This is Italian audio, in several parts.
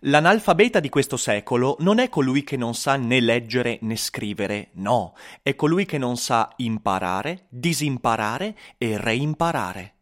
L'analfabeta di questo secolo non è colui che non sa né leggere né scrivere, no, è colui che non sa imparare, disimparare e reimparare.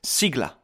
Sigla.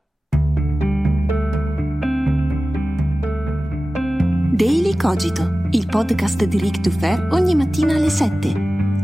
Daily Cogito, il podcast di Rick Dufer ogni mattina alle 7.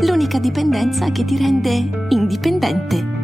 L'unica dipendenza che ti rende indipendente.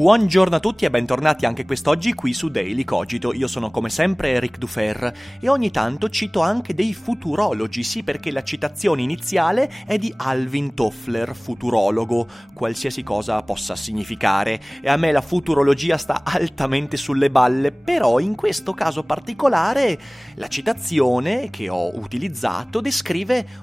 Buongiorno a tutti e bentornati anche quest'oggi qui su Daily Cogito. Io sono come sempre Eric Dufer e ogni tanto cito anche dei futurologi, sì perché la citazione iniziale è di Alvin Toffler, futurologo, qualsiasi cosa possa significare. E a me la futurologia sta altamente sulle balle, però in questo caso particolare la citazione che ho utilizzato descrive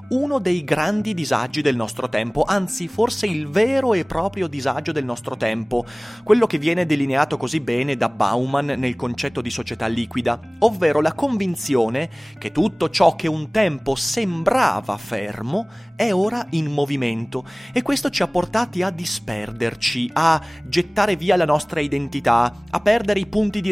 uno dei grandi disagi del nostro tempo, anzi forse il vero e proprio disagio del nostro tempo quello che viene delineato così bene da Bauman nel concetto di società liquida, ovvero la convinzione che tutto ciò che un tempo sembrava fermo è ora in movimento e questo ci ha portati a disperderci, a gettare via la nostra identità, a perdere i punti di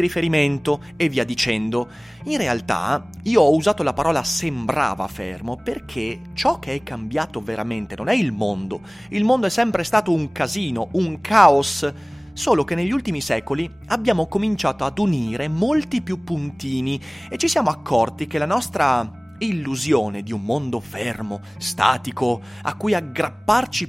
riferimento e via dicendo. In realtà io ho usato la parola sembrava fermo perché ciò che è cambiato veramente non è il mondo, il mondo è sempre stato un casino, un caos solo che negli ultimi secoli abbiamo cominciato ad unire molti più puntini e ci siamo accorti che la nostra illusione di un mondo fermo, statico, a cui aggrapparci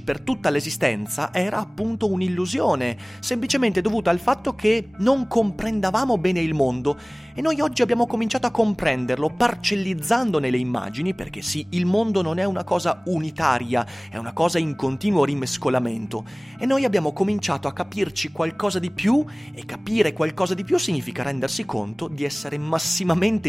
per tutta l'esistenza era appunto un'illusione, semplicemente dovuta al fatto che non comprendavamo bene il mondo e noi oggi abbiamo cominciato a comprenderlo parcellizzandone le immagini perché sì, il mondo non è una cosa unitaria, è una cosa in continuo rimescolamento e noi abbiamo cominciato a capirci qualcosa di più e capire qualcosa di più significa rendersi conto di essere massimamente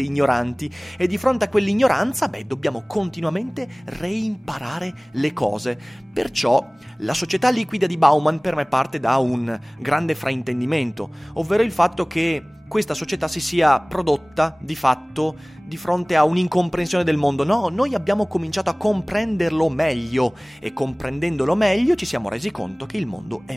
ignoranti e di fronte a quell'ignoranza ignoranza, beh, dobbiamo continuamente reimparare le cose. Perciò la società liquida di Bauman per me parte da un grande fraintendimento, ovvero il fatto che questa società si sia prodotta di fatto di fronte a un'incomprensione del mondo. No, noi abbiamo cominciato a comprenderlo meglio e comprendendolo meglio ci siamo resi conto che il mondo è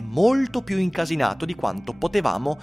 molto più incasinato di quanto potevamo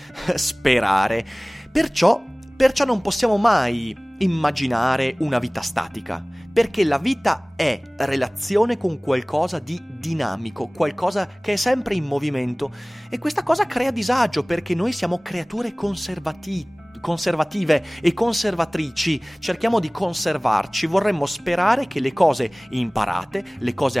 sperare. Perciò, perciò non possiamo mai immaginare una vita statica, perché la vita è relazione con qualcosa di dinamico, qualcosa che è sempre in movimento. E questa cosa crea disagio perché noi siamo creature conservative conservative e conservatrici, cerchiamo di conservarci, vorremmo sperare che le cose imparate, le cose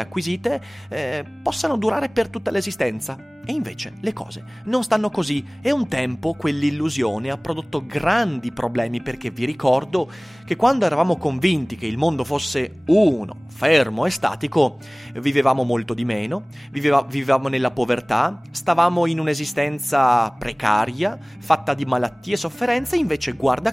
acquisite, eh, possano durare per tutta l'esistenza. E invece le cose non stanno così. E un tempo quell'illusione ha prodotto grandi problemi perché vi ricordo che quando eravamo convinti che il mondo fosse uno, fermo e statico, vivevamo molto di meno, viveva, vivevamo nella povertà, stavamo in un'esistenza precaria, fatta di malattie e sofferenze, invece guarda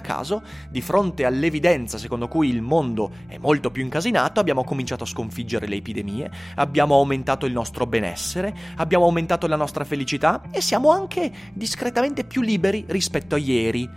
caso, di fronte all'evidenza secondo cui il mondo è molto più incasinato, abbiamo cominciato a sconfiggere le epidemie, abbiamo aumentato il nostro benessere, abbiamo aumentato la nostra felicità e siamo anche discretamente più liberi rispetto a ieri.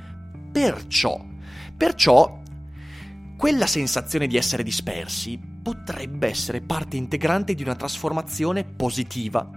Perciò, perciò, quella sensazione di essere dispersi potrebbe essere parte integrante di una trasformazione positiva.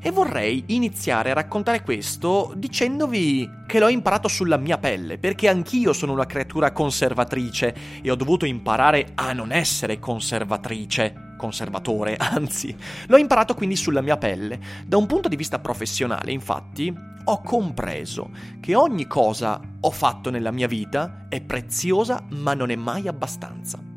E vorrei iniziare a raccontare questo dicendovi che l'ho imparato sulla mia pelle, perché anch'io sono una creatura conservatrice e ho dovuto imparare a non essere conservatrice conservatore, anzi, l'ho imparato quindi sulla mia pelle. Da un punto di vista professionale, infatti, ho compreso che ogni cosa ho fatto nella mia vita è preziosa, ma non è mai abbastanza.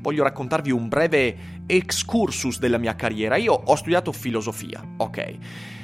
Voglio raccontarvi un breve excursus della mia carriera. Io ho studiato filosofia, ok?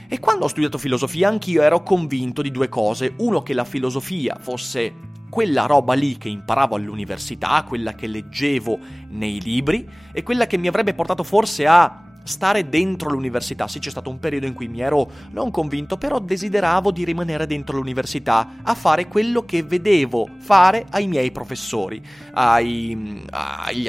E quando ho studiato filosofia anch'io ero convinto di due cose. Uno, che la filosofia fosse quella roba lì che imparavo all'università, quella che leggevo nei libri e quella che mi avrebbe portato forse a stare dentro l'università. Sì, c'è stato un periodo in cui mi ero non convinto, però desideravo di rimanere dentro l'università a fare quello che vedevo fare ai miei professori, ai, agli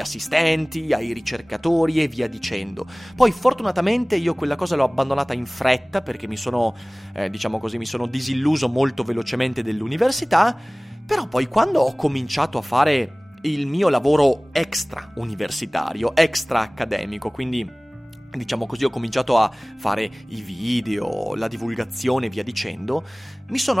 assistenti, ai ricercatori e via dicendo. Poi fortunatamente io quella cosa l'ho abbandonata in fretta perché mi sono, eh, diciamo così, mi sono disilluso molto velocemente dell'università, però poi quando ho cominciato a fare il mio lavoro extra universitario, extra accademico, quindi diciamo così, ho cominciato a fare i video, la divulgazione e via dicendo, mi sono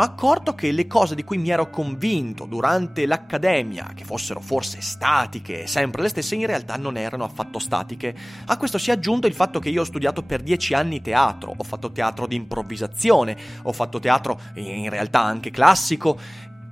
accorto che le cose di cui mi ero convinto durante l'accademia, che fossero forse statiche, sempre le stesse, in realtà non erano affatto statiche. A questo si è aggiunto il fatto che io ho studiato per dieci anni teatro, ho fatto teatro di improvvisazione, ho fatto teatro in realtà anche classico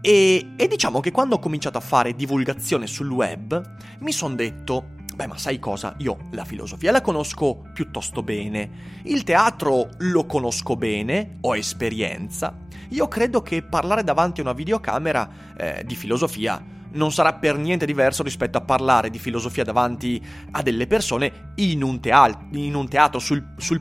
e, e, diciamo che quando ho cominciato a fare divulgazione sul web, mi sono detto, beh ma sai cosa, io la filosofia la conosco piuttosto bene, il teatro lo conosco bene, ho esperienza, io credo che parlare davanti a una videocamera eh, di filosofia non sarà per niente diverso rispetto a parlare di filosofia davanti a delle persone in un, teatro, in un teatro sul, sul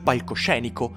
palcoscenico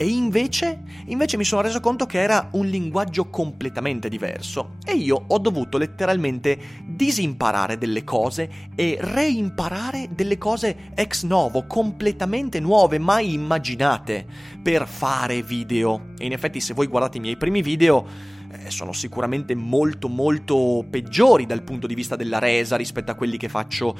e invece, invece mi sono reso conto che era un linguaggio completamente diverso e io ho dovuto letteralmente disimparare delle cose e reimparare delle cose ex novo, completamente nuove, mai immaginate per fare video. E in effetti se voi guardate i miei primi video eh, sono sicuramente molto molto peggiori dal punto di vista della resa rispetto a quelli che faccio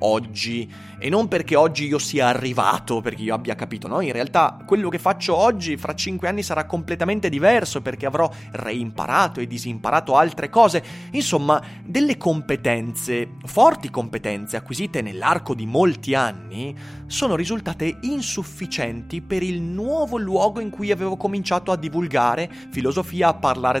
oggi e non perché oggi io sia arrivato, perché io abbia capito, no? In realtà quello che faccio oggi fra cinque anni sarà completamente diverso perché avrò reimparato e disimparato altre cose, insomma, delle competenze, forti competenze acquisite nell'arco di molti anni sono risultate insufficienti per il nuovo luogo in cui avevo cominciato a divulgare filosofia, a parlare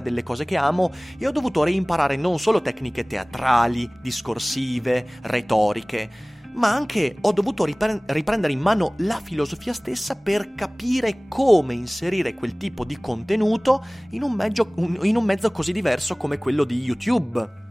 delle cose che amo e ho dovuto reimparare non solo tecniche teatrali, discorsive, retoriche, ma anche ho dovuto ripre- riprendere in mano la filosofia stessa per capire come inserire quel tipo di contenuto in un, mezzo, in un mezzo così diverso come quello di YouTube.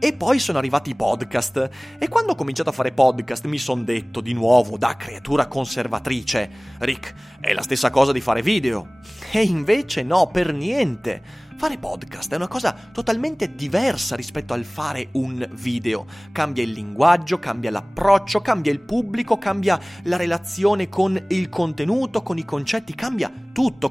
E poi sono arrivati i podcast. E quando ho cominciato a fare podcast mi sono detto di nuovo, da creatura conservatrice, Rick, è la stessa cosa di fare video. E invece no, per niente. Fare podcast è una cosa totalmente diversa rispetto al fare un video. Cambia il linguaggio, cambia l'approccio, cambia il pubblico, cambia la relazione con il contenuto, con i concetti, cambia tutto,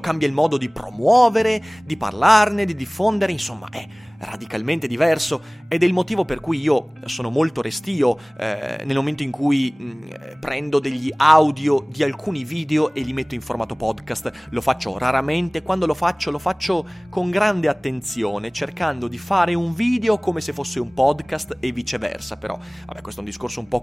cambia il modo di promuovere, di parlarne, di diffondere, insomma è radicalmente diverso ed è il motivo per cui io sono molto restio eh, nel momento in cui mh, mm, prendo degli audio di alcuni video e li metto in formato podcast. Lo faccio raramente, quando lo faccio lo faccio con grande attenzione, cercando di fare un video come se fosse un podcast e viceversa, però vabbè questo è un discorso un po'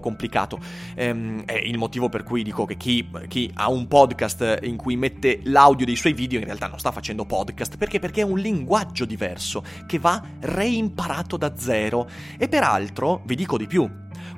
complicato, ehm, è il motivo per cui dico che chi, chi ha un podcast in cui mette l'audio dei suoi video in realtà non sta facendo podcast, perché? Perché è un linguaggio diverso che va reimparato da zero. E peraltro, vi dico di più,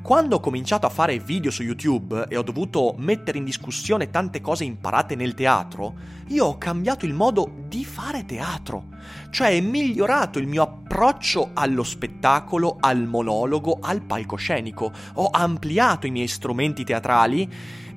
quando ho cominciato a fare video su YouTube e ho dovuto mettere in discussione tante cose imparate nel teatro, io ho cambiato il modo di fare teatro, cioè migliorato il mio approccio allo spettacolo, al monologo, al palcoscenico, ho ampliato i miei strumenti teatrali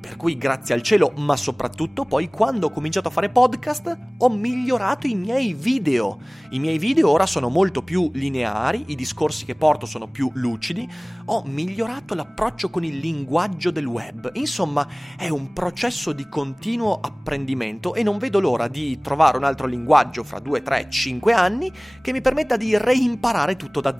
per cui grazie al cielo, ma soprattutto poi quando ho cominciato a fare podcast ho migliorato i miei video. I miei video ora sono molto più lineari, i discorsi che porto sono più lucidi, ho migliorato l'approccio con il linguaggio del web. Insomma, è un processo di continuo apprendimento e non vedo l'ora di trovare un altro linguaggio fra 2, 3, 5 anni che mi permetta di reimparare tutto da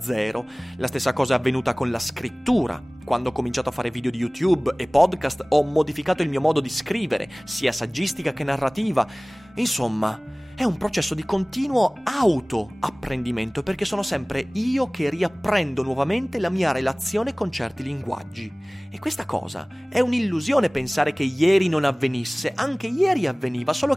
zero. La stessa cosa è avvenuta con la scrittura. Quando ho cominciato a fare video di YouTube e podcast ho modificato il mio modo di scrivere, sia saggistica che narrativa. Insomma, è un processo di continuo auto-apprendimento perché sono sempre io che riapprendo nuovamente la mia relazione con certi linguaggi. E questa cosa è un'illusione pensare che ieri non avvenisse, anche ieri avveniva, solo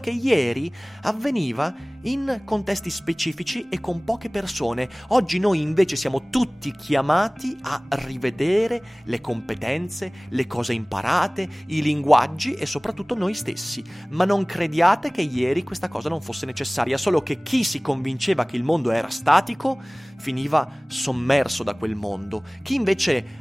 che ieri avveniva in contesti specifici e con poche persone. Oggi noi invece siamo tutti chiamati a rivedere le competenze, le cose imparate, i linguaggi e soprattutto noi stessi. Ma non crediate che ieri questa cosa non fosse necessaria, solo che chi si convinceva che il mondo era statico finiva sommerso da quel mondo. Chi invece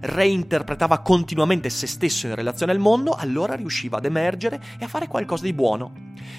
reinterpretava continuamente se stesso in relazione al mondo, allora riusciva ad emergere e a fare qualcosa di buono.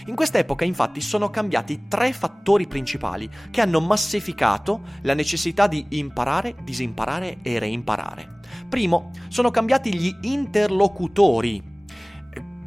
In quest'epoca infatti sono cambiati tre fattori principali che hanno massificato la necessità di imparare, disimparare e reimparare. Primo, sono cambiati gli interlocutori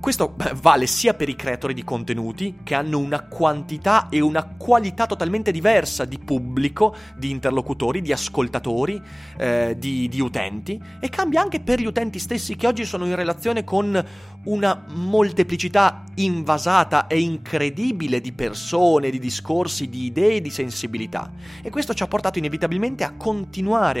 questo vale sia per i creatori di contenuti, che hanno una quantità e una qualità totalmente diversa di pubblico, di interlocutori, di ascoltatori, eh, di, di utenti, e cambia anche per gli utenti stessi che oggi sono in relazione con una molteplicità invasata e incredibile di persone, di discorsi, di idee, di sensibilità. E questo ci ha portato inevitabilmente a continuare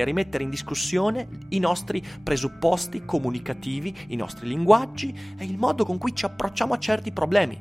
a rimettere in discussione i nostri presupposti comunicativi, i nostri linguaggi e il modo con cui ci approcciamo a certi problemi.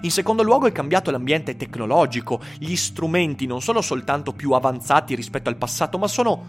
In secondo luogo è cambiato l'ambiente tecnologico, gli strumenti non sono soltanto più avanzati rispetto al passato, ma sono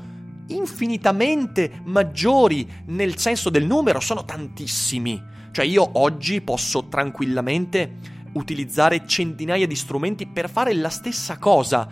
infinitamente maggiori nel senso del numero, sono tantissimi. Cioè io oggi posso tranquillamente utilizzare centinaia di strumenti per fare la stessa cosa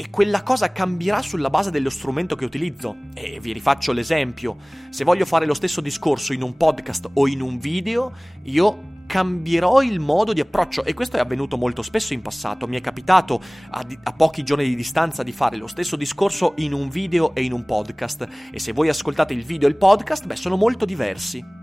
e quella cosa cambierà sulla base dello strumento che utilizzo. E vi rifaccio l'esempio, se voglio fare lo stesso discorso in un podcast o in un video, io cambierò il modo di approccio e questo è avvenuto molto spesso in passato. Mi è capitato a, di- a, pochi giorni di distanza di fare lo stesso discorso in un video e in un podcast e se voi ascoltate il video e il podcast, beh, sono molto diversi.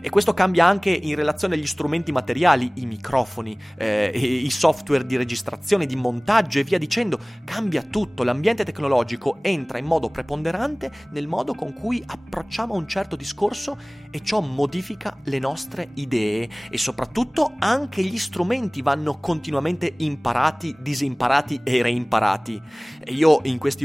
E questo cambia anche in relazione agli strumenti materiali, i microfoni, eh, i software di registrazione, di montaggio e via dicendo. Cambia tutto, l'ambiente tecnologico entra in modo preponderante nel modo con cui approcciamo un certo discorso e ciò modifica le nostre idee e soprattutto anche gli strumenti vanno continuamente imparati, disimparati e reimparati. Io in questi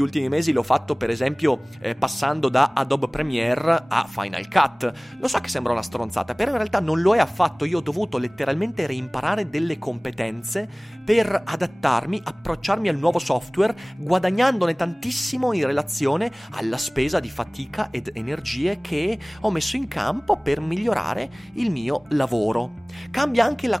ultimi mesi l'ho fatto per esempio eh, passando da Adobe Premiere a Final Cut. Lo so che sembra una stronzata stronzata, però in realtà non lo è affatto, io ho dovuto letteralmente reimparare delle competenze per adattarmi, approcciarmi al nuovo software, guadagnandone tantissimo in relazione alla spesa di fatica ed energie che ho messo in campo per migliorare il mio lavoro. Cambia anche la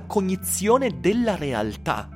cognizione della realtà.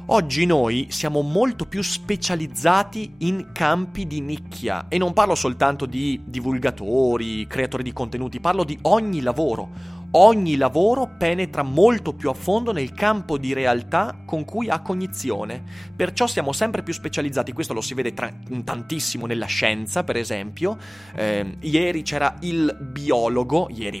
Oggi noi siamo molto più specializzati in campi di nicchia e non parlo soltanto di divulgatori, creatori di contenuti, parlo di ogni lavoro ogni lavoro penetra molto più a fondo nel campo di realtà con cui ha cognizione. Perciò siamo sempre più specializzati, questo lo si vede tra- tantissimo nella scienza, per esempio. Eh, ieri c'era il biologo, ieri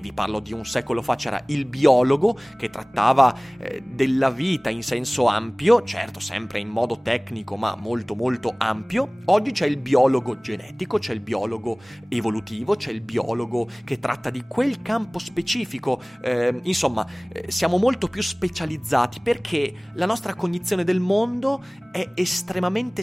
vi parlo di un secolo fa, c'era il biologo che trattava eh, della vita in senso ampio, certo sempre in modo tecnico, ma molto molto ampio. Oggi c'è il biologo genetico, c'è il biologo evolutivo, c'è il biologo che tratta di quel campo specifico eh, insomma, siamo molto più specializzati perché la nostra cognizione del mondo è estremamente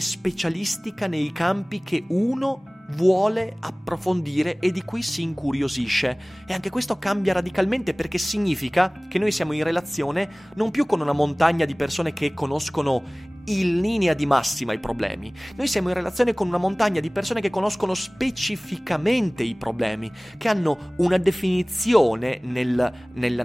specialistica nei campi che uno vuole approfondire e di cui si incuriosisce. E anche questo cambia radicalmente perché significa che noi siamo in relazione non più con una montagna di persone che conoscono in linea di massima i problemi. Noi siamo in relazione con una montagna di persone che conoscono specificamente i problemi, che hanno una definizione nel, nella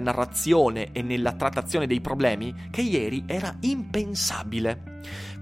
narrazione e nella trattazione dei problemi che ieri era impensabile.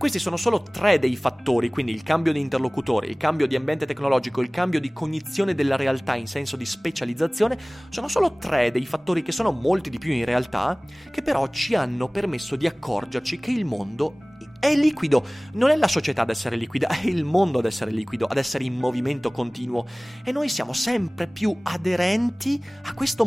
Questi sono solo tre dei fattori, quindi il cambio di interlocutore, il cambio di ambiente tecnologico, il cambio di cognizione della realtà in senso di specializzazione, sono solo tre dei fattori che sono molti di più in realtà, che però ci hanno permesso di accorgerci che il mondo è liquido, non è la società ad essere liquida, è il mondo ad essere liquido, ad essere in movimento continuo. E noi siamo sempre più aderenti a questo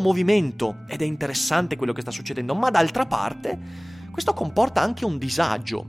movimento. Ed è interessante quello che sta succedendo, ma d'altra parte questo comporta anche un disagio.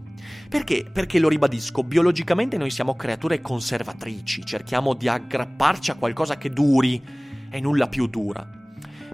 Perché? Perché lo ribadisco, biologicamente noi siamo creature conservatrici, cerchiamo di aggrapparci a qualcosa che duri e nulla più dura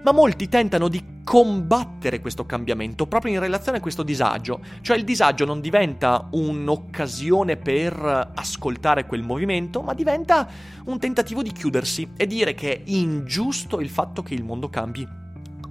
ma molti tentano di combattere questo cambiamento proprio in relazione a questo disagio, cioè il disagio non diventa un'occasione per ascoltare quel movimento, ma diventa un tentativo di chiudersi e dire che è ingiusto il fatto che il mondo cambi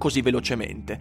così velocemente,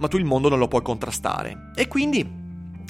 ma tu il mondo non lo puoi contrastare. E quindi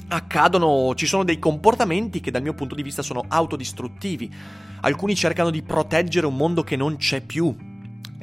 accadono, ci sono dei comportamenti che dal mio punto di vista sono autodistruttivi. Alcuni cercano di proteggere un mondo che non c'è più,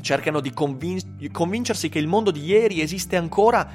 cercano di convin- convincersi che il mondo di ieri esiste ancora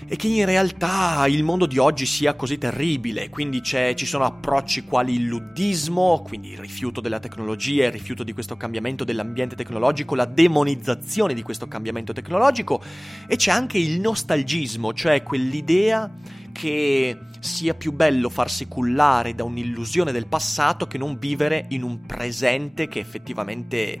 e che in realtà il mondo di oggi sia così terribile, quindi ci sono approcci quali il luddismo, quindi il rifiuto della tecnologia, il rifiuto di questo cambiamento dell'ambiente tecnologico, la demonizzazione di questo cambiamento tecnologico. E c'è anche il nostalgismo, cioè quell'idea che sia più bello farsi cullare da un'illusione del passato che non vivere in un presente che effettivamente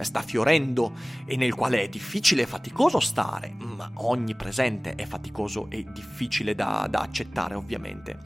sta fiorendo e nel quale è difficile e faticoso stare, ma ogni presente è faticoso e difficile da, da accettare ovviamente.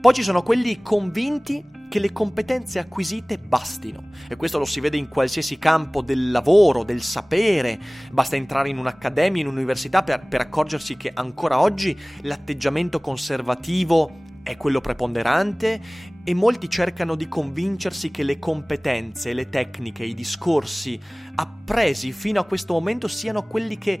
Poi ci sono quelli convinti che le competenze acquisite bastino. E questo lo si vede in qualsiasi campo del lavoro, del sapere. Basta entrare in un'accademia, in un'università per, per accorgersi che ancora oggi l'atteggiamento conservativo è quello preponderante e molti cercano di convincersi che le competenze, le tecniche, i discorsi appresi fino a questo momento siano quelli che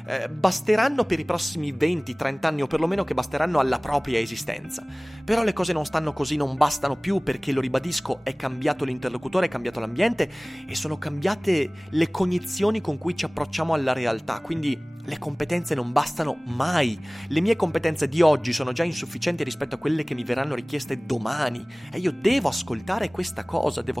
eh, basteranno per i prossimi 20-30 anni o perlomeno che basteranno alla propria esistenza. Però le cose non stanno così, non bastano più perché, lo ribadisco, è cambiato l'interlocutore, è cambiato l'ambiente e sono cambiate le cognizioni con cui ci approcciamo alla realtà. Quindi le competenze non bastano mai. Le mie competenze di oggi sono già insufficienti rispetto a quelle che mi verranno richieste domani. E io devo ascoltare questa cosa, devo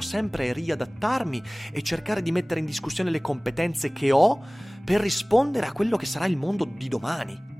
sempre riadattarmi e cercare di mettere in discussione le competenze che ho per rispondere a quello che sarà il mondo di domani.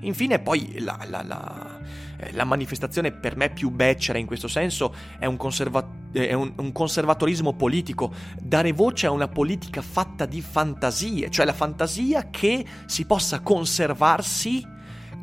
Infine poi la, la, la, eh, la manifestazione per me più becera in questo senso è, un, conserva- è un, un, conservatorismo politico, dare voce a una politica fatta di fantasie, cioè la fantasia che si possa conservarsi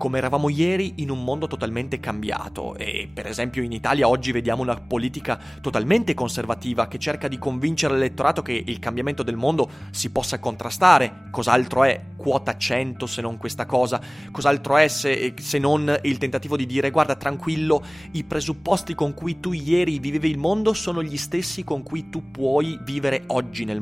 come eravamo ieri in un mondo totalmente cambiato e per esempio in Italia oggi vediamo una politica totalmente conservativa che cerca di convincere l'elettorato che il cambiamento del mondo si possa contrastare. Cos'altro è quota 100 se non questa cosa? Cos'altro è se, se non il tentativo di dire guarda tranquillo, i presupposti con cui tu ieri vivevi il mondo sono gli stessi con cui tu puoi vivere oggi nel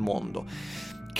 mondo?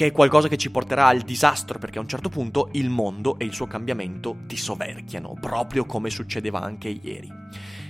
Che è qualcosa che ci porterà al disastro perché a un certo punto il mondo e il suo cambiamento ti soverchiano, proprio come succedeva anche ieri.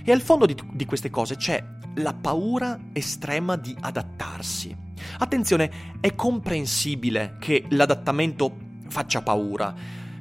E al fondo di, di queste cose c'è la paura estrema di adattarsi. Attenzione, è comprensibile che l'adattamento faccia paura,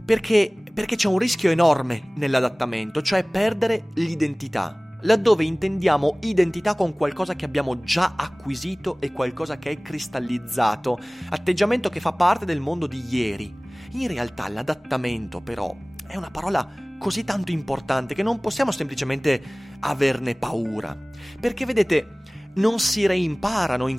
perché, perché c'è un rischio enorme nell'adattamento, cioè perdere l'identità laddove intendiamo identità con qualcosa che abbiamo già acquisito e qualcosa che è cristallizzato, atteggiamento che fa parte del mondo di ieri. In realtà l'adattamento però è una parola così tanto importante che non possiamo semplicemente averne paura. Perché vedete, non si reimparano in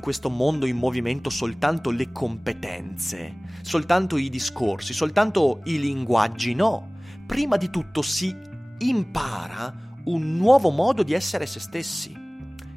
questo mondo in movimento soltanto le competenze, soltanto i discorsi, soltanto i linguaggi, no. Prima di tutto si impara un nuovo modo di essere se stessi.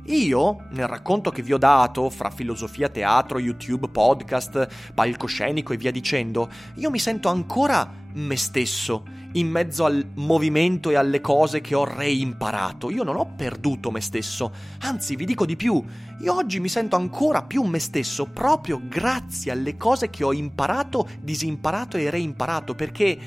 Io, nel racconto che vi ho dato, fra filosofia, teatro, YouTube, podcast, palcoscenico e via dicendo, io mi sento ancora me stesso, in mezzo al movimento e alle cose che ho reimparato. Io non ho perduto me stesso, anzi vi dico di più, io oggi mi sento ancora più me stesso proprio grazie alle cose che ho imparato, disimparato e reimparato, perché,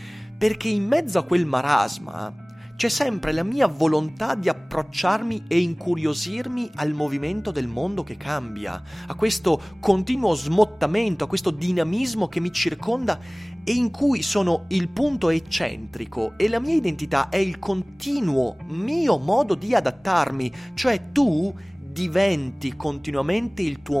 perché in mezzo a quel marasma c'è sempre la mia volontà di approcciarmi e incuriosirmi al movimento del mondo che cambia, a questo continuo smottamento, a questo dinamismo che mi circonda e in cui sono il punto eccentrico e la mia identità è il continuo mio modo di adattarmi, cioè tu diventi continuamente il tuo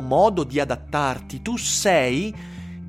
modo di adattarti, tu sei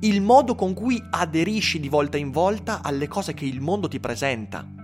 il modo con cui aderisci di volta in volta alle cose che il mondo ti presenta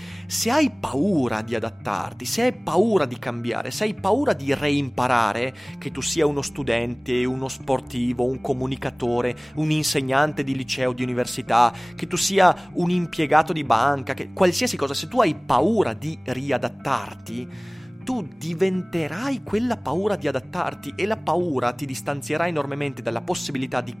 se hai paura di adattarti, se hai paura di cambiare, se hai paura di reimparare, che tu sia uno studente, uno sportivo, un comunicatore, un insegnante di liceo, di università, che tu sia un impiegato di banca, che qualsiasi cosa, se tu hai paura di riadattarti, tu diventerai quella paura di adattarti e la paura ti distanzierà enormemente dalla possibilità di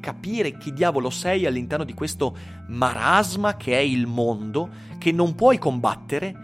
capire chi diavolo sei all'interno di questo marasma che è il mondo, che non puoi combattere,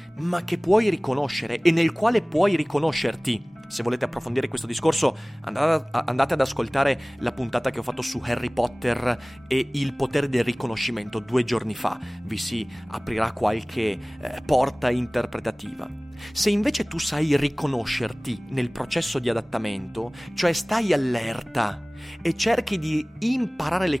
ma che puoi riconoscere e nel quale puoi riconoscerti. Se volete approfondire questo discorso, andate ad ascoltare la puntata che ho fatto su Harry Potter e il potere del riconoscimento due giorni fa. Vi si aprirà qualche eh, porta interpretativa. Se invece tu sai riconoscerti nel processo di adattamento, cioè stai allerta e cerchi di imparare le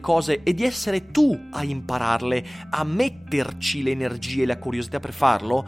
cose e di essere tu a impararle, a metterci le energie e la curiosità per farlo,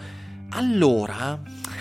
allora,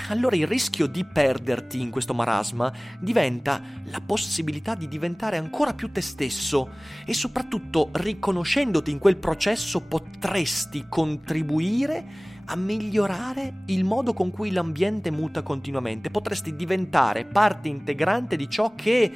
allora il rischio di perderti in questo marasma diventa la possibilità di diventare ancora più te stesso e soprattutto riconoscendoti in quel processo potresti contribuire a migliorare il modo con cui l'ambiente muta continuamente, potresti diventare parte integrante di ciò che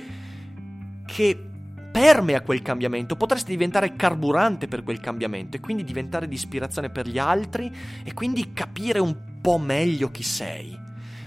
che permea quel cambiamento, potresti diventare carburante per quel cambiamento e quindi diventare di ispirazione per gli altri e quindi capire un po' meglio chi sei.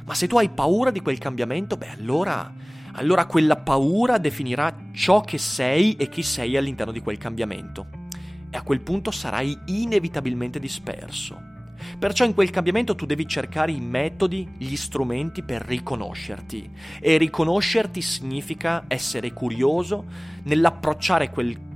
Ma se tu hai paura di quel cambiamento, beh allora, allora quella paura definirà ciò che sei e chi sei all'interno di quel cambiamento. E a quel punto sarai inevitabilmente disperso. Perciò in quel cambiamento tu devi cercare i metodi, gli strumenti per riconoscerti. E riconoscerti significa essere curioso nell'approcciare quel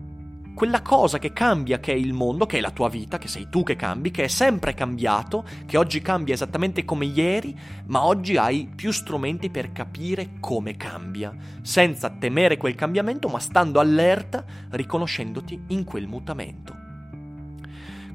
quella cosa che cambia, che è il mondo, che è la tua vita, che sei tu che cambi, che è sempre cambiato, che oggi cambia esattamente come ieri, ma oggi hai più strumenti per capire come cambia, senza temere quel cambiamento, ma stando allerta, riconoscendoti in quel mutamento.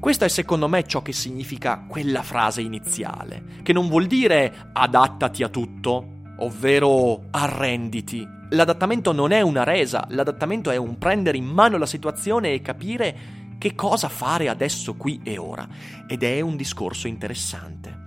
Questo è secondo me ciò che significa quella frase iniziale, che non vuol dire adattati a tutto, ovvero arrenditi. L'adattamento non è una resa, l'adattamento è un prendere in mano la situazione e capire che cosa fare adesso qui e ora. Ed è un discorso interessante.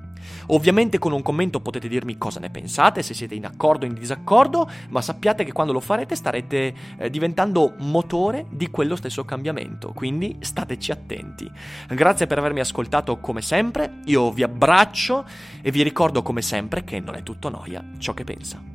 Ovviamente con un commento potete dirmi cosa ne pensate, se siete in accordo o in disaccordo, ma sappiate che quando lo farete starete eh, diventando motore di quello stesso cambiamento, quindi stateci attenti. Grazie per avermi ascoltato come sempre, io vi abbraccio e vi ricordo come sempre che non è tutto noia ciò che pensa.